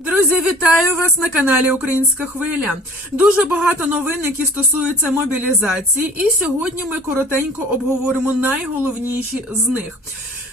Друзі, вітаю вас на каналі Українська Хвиля. Дуже багато новин, які стосуються мобілізації, і сьогодні ми коротенько обговоримо найголовніші з них.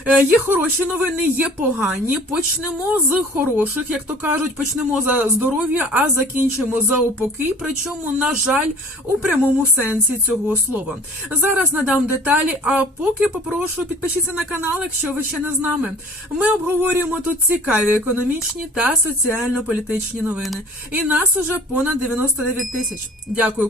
Е, Є хороші новини, є погані. Почнемо з хороших, як то кажуть, почнемо за здоров'я, а закінчимо за упокій. Причому, на жаль, у прямому сенсі цього слова. Зараз надам деталі. А поки попрошу підпишіться на канал, якщо ви ще не з нами. Ми обговорюємо тут цікаві економічні та соціально-політичні новини. І нас уже понад 99 тисяч. Дякую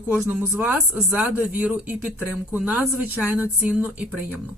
кожному з вас за довіру і підтримку. Надзвичайно цінно і приємно.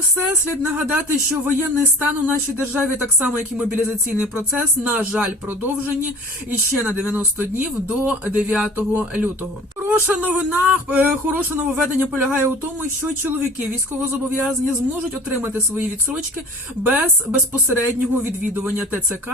Все, слід нагадати, що воєнний стан у нашій державі, так само як і мобілізаційний процес, на жаль, продовжені і ще на 90 днів до 9 лютого. Хороша новина, е, хороше нововведення полягає у тому, що чоловіки військовозобов'язані зможуть отримати свої відсрочки без безпосереднього відвідування ТЦК,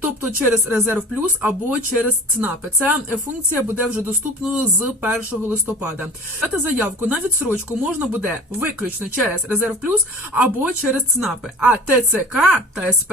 тобто через резерв плюс або через ЦНАПи. Ця функція буде вже доступною з 1 листопада. Дати заявку на відсрочку можна буде виключно через резерв плюс або через ЦНАПи. А ТЦК та СП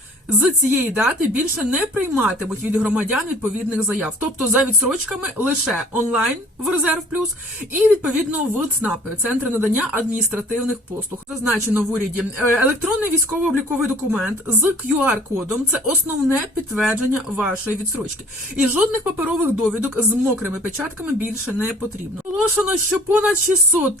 з цієї дати більше не прийматимуть від громадян відповідних заяв. Тобто за відсрочками лише онлайн в резерв плюс і відповідно в ЦНАПи центри надання адміністративних послуг. Зазначено в уряді Е, електронний військово-обліковий документ з QR-кодом це основне підтвердження вашої відсрочки. І жодних паперових довідок з мокрими печатками більше не потрібно. Оголошено, що понад 600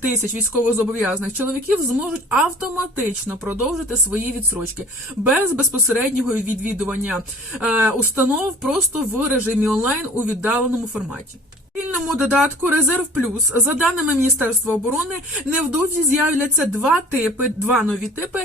тисяч військовозобов'язаних чоловіків зможуть автоматично продовжити свої відсрочки без безпосереднього відвідування е, установ просто в режимі онлайн у віддаленому форматі. В спільному додатку Резерв Плюс за даними Міністерства оборони невдовзі з'являться два типи, два нові типи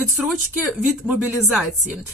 відсрочки від мобілізації.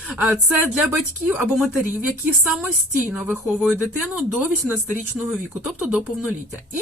Це для батьків або матерів, які самостійно виховують дитину до 18-річного віку, тобто до повноліття. І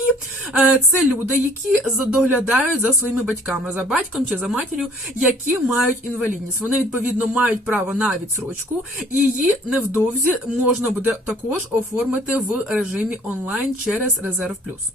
це люди, які доглядають за своїми батьками, за батьком чи за матір'ю, які мають інвалідність. Вони відповідно мають право на відсрочку, і її невдовзі можна буде також оформити в режимі онлайн через Резерв Плюс.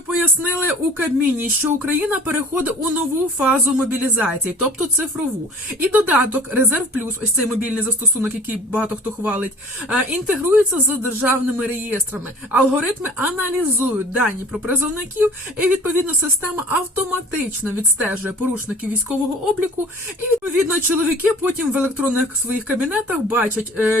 Пояснили у Кабміні, що Україна переходить у нову фазу мобілізації, тобто цифрову. І додаток Резерв Плюс, ось цей мобільний застосунок, який багато хто хвалить, е, інтегрується з державними реєстрами. Алгоритми аналізують дані про призовників, і відповідно система автоматично відстежує порушників військового обліку. І відповідно чоловіки потім в електронних своїх кабінетах бачать е,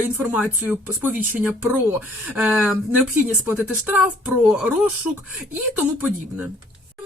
інформацію сповіщення про е, необхідність сплатити штраф, про розшук і тому подібне.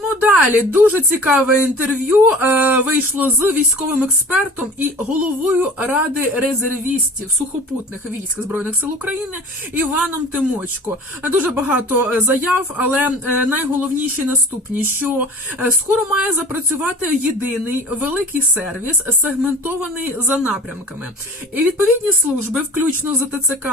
Йдемо Далі дуже цікаве інтерв'ю е, вийшло з військовим експертом і головою ради резервістів сухопутних військ збройних сил України Іваном Тимочко. Дуже багато е, заяв, але е, найголовніші наступні: що скоро має запрацювати єдиний великий сервіс, сегментований за напрямками, і відповідні служби, включно з ТЦК,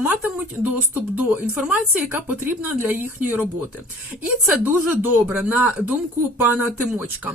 матимуть доступ до інформації, яка потрібна для їхньої роботи. І це дуже добре на думку пана Тимочка.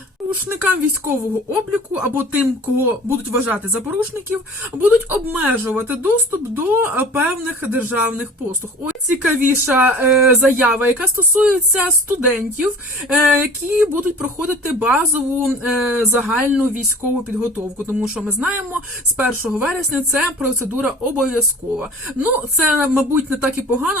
Порушникам військового обліку або тим, кого будуть вважати за порушників, будуть обмежувати доступ до е, певних державних послуг. Ось цікавіша е, заява, яка стосується студентів, е, які будуть проходити базову загальну військову підготовку, тому що ми знаємо, з 1 вересня це процедура обов'язкова. Ну, це, мабуть, не так і погано,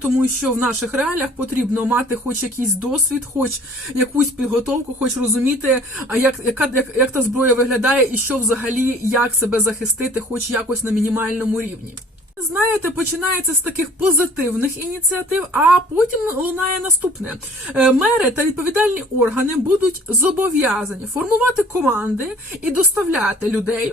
тому що в наших реаліях потрібно мати хоч якийсь досвід, хоч якусь підготовку, хоч розуміти, а як, яка, як, як та зброя виглядає і що взагалі, як себе захистити, хоч якось на мінімальному рівні. Знаєте, починається з таких позитивних ініціатив, а потім лунає наступне: Е, мери та відповідальні органи будуть зобов'язані формувати команди і доставляти людей,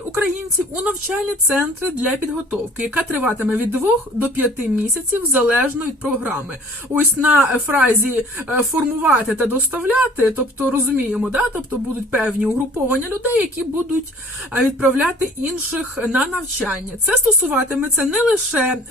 українців, у навчальні центри для підготовки, яка триватиме від 2 до 5 місяців залежно від програми. Ось на фразі е, формувати та доставляти, тобто розуміємо, да, тобто будуть певні угруповання людей, які будуть е, відправляти інших на навчання. Це стосуватиметься не лише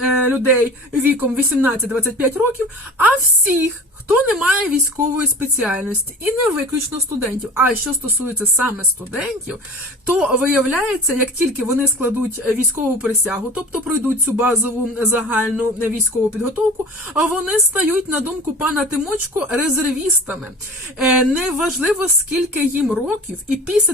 е, людей віком 18-25 років, а всіх. Хто не має військової спеціальності, і не виключно студентів. А що стосується саме студентів, то виявляється, як тільки вони складуть військову присягу, тобто пройдуть цю базову загальну військову підготовку, вони стають на думку пана Тимочко резервістами. Е, Неважливо скільки їм років, і після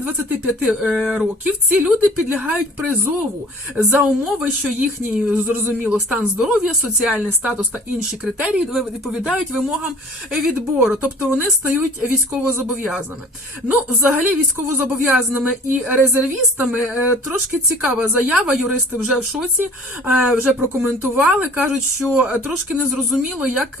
25 е, років ці люди підлягають призову за умови, що їхній зрозуміло стан здоров'я, соціальний статус та інші критерії відповідають вимогам відбору, тобто вони стають військовозобов'язаними. Ну, взагалі, військовозобов'язаними і резервістами е, трошки цікава заява. Юристи вже в шоці, е, вже прокоментували. кажуть, що трошки незрозуміло, як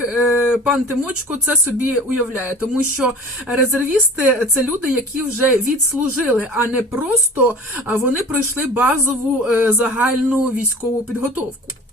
е, пан Тимочко це собі уявляє, тому що резервісти це люди, які вже відслужили, а не просто вони пройшли базову загальну військову підготовку заготовку.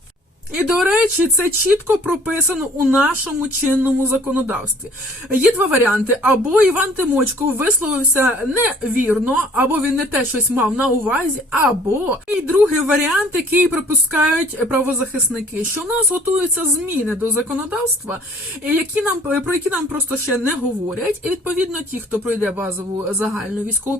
І до речі, це чітко прописано у нашому чинному законодавстві. Є два варіанти: або Іван Тимочко висловився невірно, або він не те щось мав на увазі, або і другий варіант, який пропускають правозахисники, що в нас готуються зміни до законодавства, які нам про які нам просто ще не говорять. І відповідно, ті, хто пройде базову загальну військову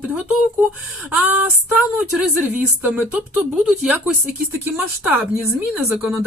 підготовку, а стануть резервістами, тобто будуть якось якісь такі масштабні зміни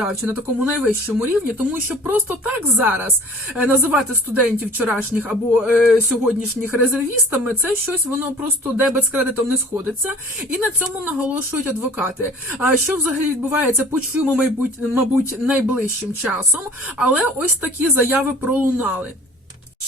законодавчі на такому найвищому рівні, тому що просто так зараз е, називати студентів вчорашніх або е, сьогоднішніх резервістами, це щось воно просто дебет з кредитом не сходиться, і на цьому наголошують адвокати. А що взагалі відбувається, почуємо, мабуть, мабуть, найближчим часом, але ось такі заяви пролунали.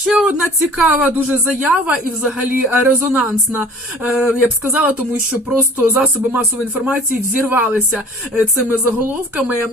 Ще одна цікава дуже заява і взагалі резонансна, е, я б сказала, тому що просто засоби масової інформації взірвалися е, цими заголовками.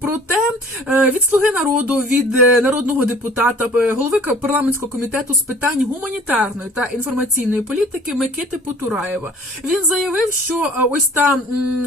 Проте е, від слуги народу, від е, народного депутата, е, голови парламентського комітету з питань гуманітарної та інформаційної політики Микити Потураєва. Він заявив, що е, ось та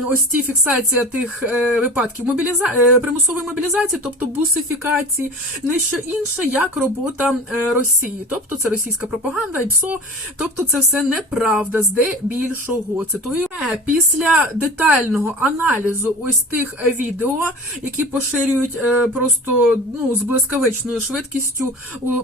ось ті фіксація тих е, випадків мобіліза... е, примусової мобілізації, тобто бусифікації, не що інше, як робота е, Росії. Тобто це російська пропаганда і ПСО, тобто це все неправда, здебільшого. Цитую «Е, після детального аналізу ось тих е, відео, які поширюють е, просто ну з блискавичною швидкістю у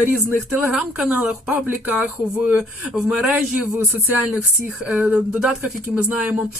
різних телеграм-каналах, пабліках, в, в мережі, в соціальних всіх додатках, які ми знаємо.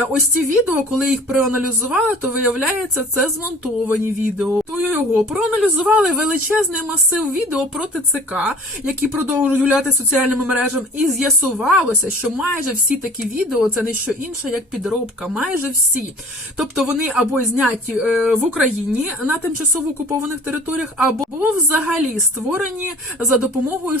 Ось ці відео, коли їх проаналізували, то виявляється, це змонтовані відео. То його проаналізували величезний масив відео про ТЦК, які продовжують гуляти соціальними мережами, і з'ясувалося, що майже всі такі відео це не що інше, як підробка. Майже всі. Тобто вони або зняті е, в Україні на тимчасово окупованих територіях, або взагалі створені за допомогою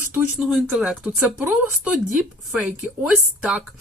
штучного інтелекту. Це просто діпфейки. Ось так.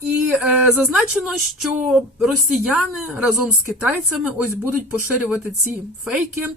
І е, зазначено, що росіяни разом з китайцями ось будуть поширювати ці фейки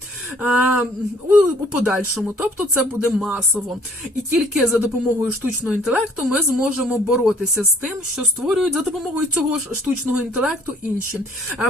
у подальшому. Тобто це буде масово. І тільки за допомогою штучного інтелекту ми зможемо боротися з тим, що створюють за допомогою цього ж штучного інтелекту інші.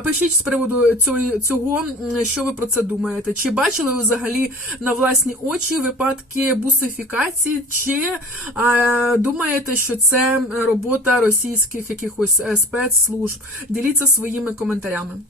Пишіть з приводу цього, цього, що ви про це думаєте. Чи бачили ви взагалі на власні очі випадки бусифікації, чи думаєте, що це робота російських якихось е, спецслужб? Діліться своїми коментарями.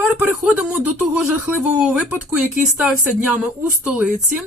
Тепер переходимо до того жахливого випадку, який стався днями у столиці.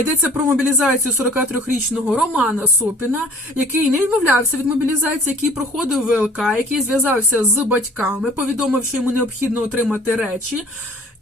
Йдеться про мобілізацію 43-річного Романа Сопіна, який не відмовлявся від мобілізації, який проходив ВЛК, який зв'язався з батьками, повідомив, що йому необхідно отримати речі.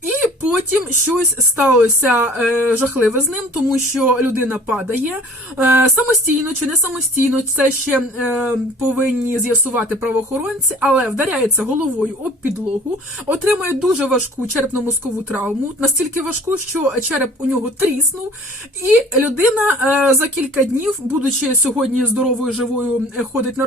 І потім щось сталося е, жахливе з ним, тому що людина падає е, самостійно чи не самостійно, це ще е, повинні з'ясувати правоохоронці, але вдаряється головою об підлогу, отримує дуже важку черепно-мозкову травму, настільки важку, що череп у нього тріснув, і людина за кілька днів, будучи сьогодні здоровою живою, ходить на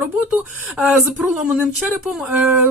роботу з проломаним черепом,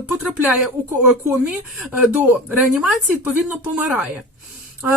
потрапляє у комі до реанімації, відповідно помирає.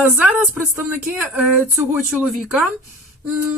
Зараз представники е, цього чоловіка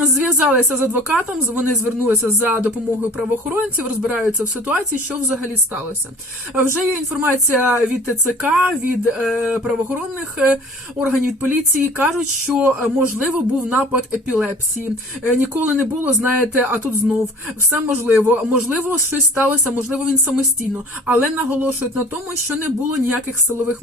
зв'язалися з адвокатом, вони звернулися за допомогою правоохоронців, розбираються в ситуації, що взагалі сталося. Вже є інформація від ТЦК, від е, правоохоронних е, органів від поліції. кажуть, що е, можливо був напад епілепсії. Ніколи не було, знаєте, а тут знов все можливо. Можливо, щось сталося, можливо, він самостійно, але наголошують на тому, що не було ніяких силових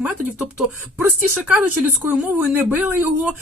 методів. Тобто, простіше кажучи, людською мовою не били його,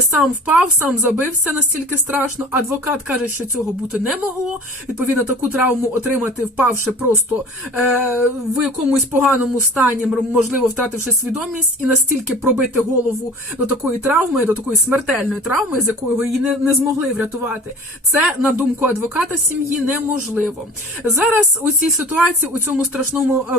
сам впав, сам забився настільки страшно. Адвокат каже, що цього бути не могло. Відповідно, таку травму отримати, впавши просто е, в якомусь поганому стані, можливо, втративши свідомість, і настільки пробити голову до такої травми, до такої смертельної травми, з якою її не, не змогли врятувати. Це на думку адвоката сім'ї неможливо. Зараз у цій ситуації, у цьому страшному е,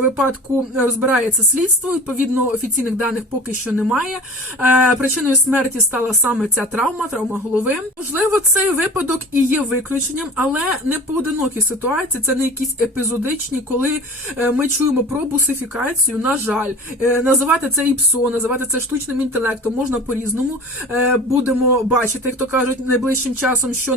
випадку е, розбирається слідство. Відповідно, офіційних даних поки що немає. Е, Причиною смерті стала саме ця травма, травма голови. Можливо, цей випадок і є виключенням, але не поодинокі ситуації. Це не якісь епізодичні, коли е, ми чуємо про бусифікацію. На жаль, Е, називати це ІПСО, називати це штучним інтелектом можна по-різному. Е, Будемо бачити, як то кажуть, найближчим часом, що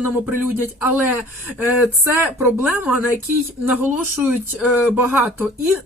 нам оприлюднять. Але це проблема, на якій наголошують багато і.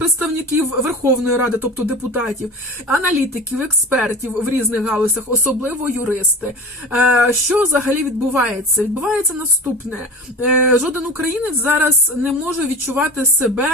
Представників Верховної Ради, тобто депутатів, аналітиків, експертів в різних галузях, особливо юристи. Е, Що взагалі відбувається? Відбувається наступне: Е, жоден українець зараз не може відчувати себе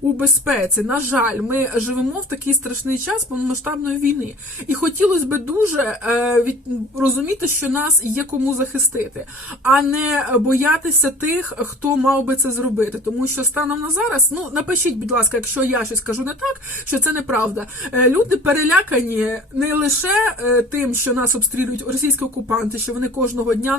у безпеці. На жаль, ми живемо в такий страшний час повномасштабної війни, і хотілося б дуже е, розуміти, що нас є кому захистити, а не боятися тих, хто мав би це зробити. Тому що станом на зараз, ну напишіть, будь ласка, якщо я щось кажу не так, що це неправда. Е, Люди перелякані не лише е, тим, що нас обстрілюють російські окупанти, що вони кожного дня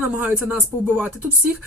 намагаються нас повбивати тут всіх.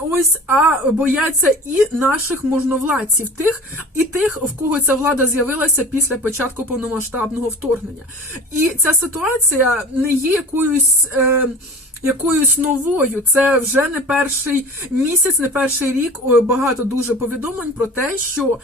Ось а бояться і наших можновладців, тих і тих, в кого ця влада з'явилася після початку повномасштабного вторгнення. І ця ситуація не є якоюсь. Е, якоюсь новою. Це вже не перший місяць, не перший рік. Багато дуже повідомлень про те, що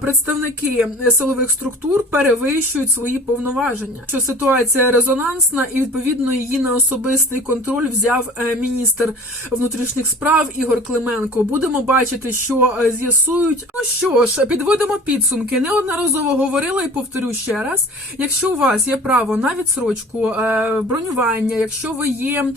представники силових структур перевищують свої повноваження. Що ситуація резонансна, і відповідно її на особистий контроль взяв е, міністр внутрішніх справ Ігор Клименко. Будемо бачити, що е, з'ясують. Ну що ж, підводимо підсумки. Неодноразово говорила і повторю ще раз: якщо у вас є право на відсрочку, е, бронювання, якщо ви є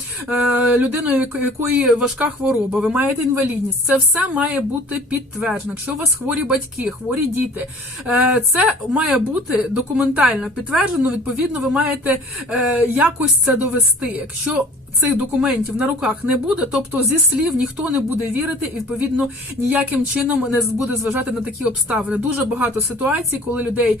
людиною, в якої важка хвороба, ви маєте інвалідність, це все має бути підтверджено. Якщо у вас хворі батьки, хворі діти, е, це має бути документально підтверджено. Відповідно, ви маєте е, якось це довести. Якщо Цих документів на руках не буде, тобто зі слів ніхто не буде вірити, відповідно ніяким чином не буде зважати на такі обставини. Дуже багато ситуацій, коли людей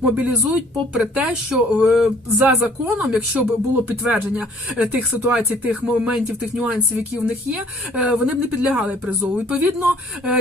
мобілізують, попри те, що е, за законом, якщо б було підтвердження е, тих ситуацій, тих моментів, тих нюансів, які в них є, е, вони б не підлягали призову. Відповідно,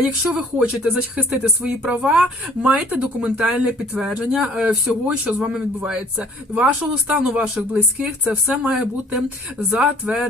якщо ви хочете захистити свої права, майте документальне підтвердження всього, що з вами відбувається, вашого стану, ваших близьких, це все має бути затверджено.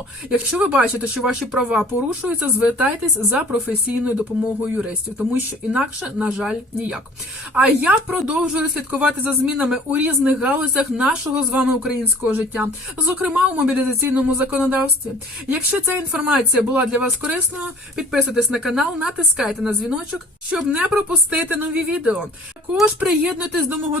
Якщо ви бачите, що ваші права порушуються, звертайтесь за професійною допомогою юристів, тому що інакше, на жаль, ніяк. А я продовжую слідкувати за змінами у різних галузях нашого з вами українського життя, зокрема у мобілізаційному законодавстві. Якщо ця інформація була для вас корисною, підписуйтесь на канал, натискайте на дзвіночок, щоб не пропустити нові відео. Також приєднуйтесь до мого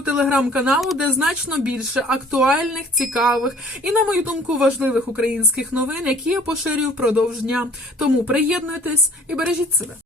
телеграм-каналу, де значно більше актуальних, цікавих і, на мою думку, важливих українських новин, які я поширюю впродовж дня. Тому приєднуйтесь і бережіть себе.